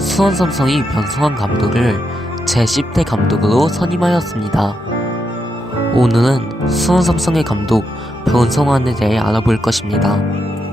수원 삼성이 변성환 감독을 제10대 감독으로 선임하였습니다. 오늘은 수원 삼성의 감독 변성환에 대해 알아볼 것입니다.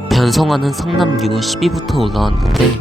변성환은 성남 U12부터 올라왔는데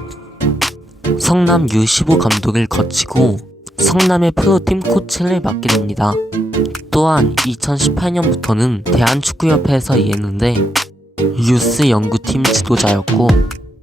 성남 U15 감독을 거치고 성남의 프로팀 코치를 맡게 됩니다. 또한 2018년부터는 대한축구협회에서 일했는데 유스 연구팀 지도자였고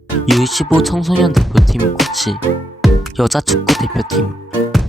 U15 청소년 대표팀 코치, 여자 축구 대표팀,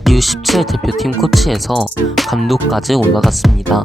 U17 대표팀 코치에서 감독까지 올라갔습니다.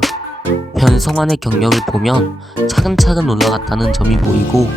변성환의 경력을 보면 차근차근 올라갔다는 점이 보이고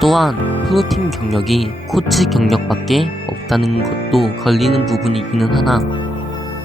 또한 프로팀 경력이 코치 경력밖에 없다는 것도 걸리는 부분이기는 하나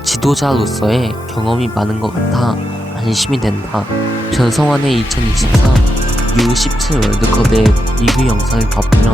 지도자로서의 경험이 많은 것 같아 안심이 된다. 변성환의 2024 U17 월드컵의 리뷰 영상을 봐보면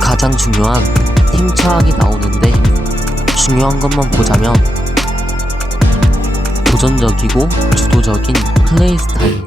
가장 중요한 팀 차악이 나오는데 중요한 것만 보자면 도전적이고 주도적인 플레이 스타일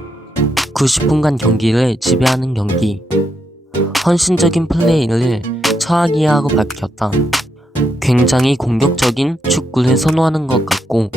90분간 경기를 지배하는 경기 헌신적인 플레이를 처하기하고 밝혔다. 굉장히 공격적인 축구를 선호하는 것 같고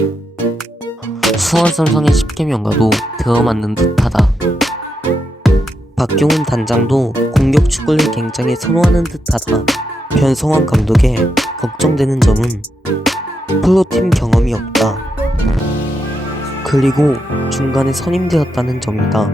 수원 삼성의 10개명과도 들어맞는 듯하다. 박경훈 단장도 공격 축구를 굉장히 선호하는 듯하다. 변성환 감독의 걱정되는 점은 프로팀 경험이 없다. 그리고 중간에 선임되었다는 점이다.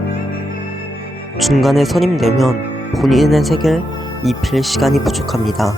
중간에 선임되면 본인의 색을 입힐 시간이 부족합니다.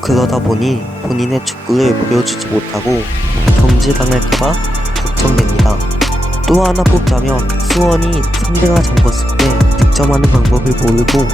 그러다 보니 본인의 축구를 보여주지 못하고 경질당할까봐 걱정됩니다. 또 하나 뽑자면 수원이 상대가 잠궜을 때 득점하는 방법을 모르고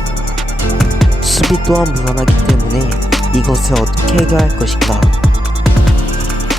수비 또한 무난하기 때문에 이것을 어떻게 해결할 것인가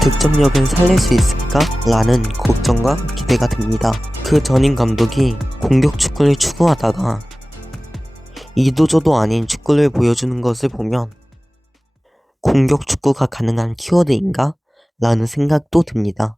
득점력을 살릴 수 있을까? 라는 걱정과 기대가 됩니다. 그 전임 감독이 공격 축구를 추구하다가 이도저도 아닌 축구를 보여주는 것을 보면 공격 축구가 가능한 키워드인가? 라는 생각도 듭니다.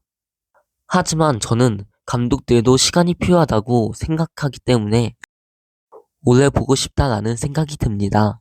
하지만 저는 감독들도 시간이 필요하다고 생각하기 때문에 오래 보고 싶다라는 생각이 듭니다.